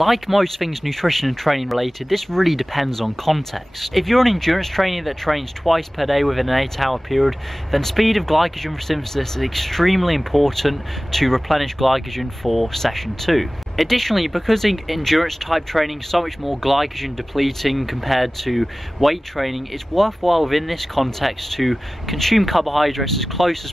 Like most things nutrition and training related, this really depends on context. If you're an endurance trainer that trains twice per day within an 8 hour period, then speed of glycogen synthesis is extremely important to replenish glycogen for session 2. Additionally, because endurance type training is so much more glycogen depleting compared to weight training, it's worthwhile within this context to consume carbohydrates as close as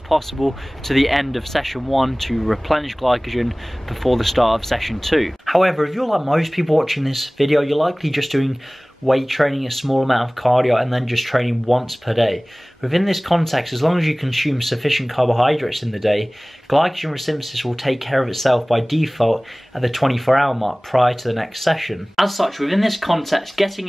possible to the end of session one to replenish glycogen before the start of session two. However, if you're like most people watching this video, you're likely just doing weight training, a small amount of cardio, and then just training once per day. Within this context, as long as you consume sufficient carbohydrates in the day, glycogen resynthesis will take care of itself by default at the 24 hour mark prior to the next session. As such, within this context, getting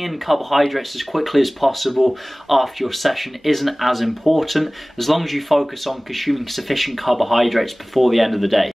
in carbohydrates as quickly as possible after your session isn't as important as long as you focus on consuming sufficient carbohydrates before the end of the day.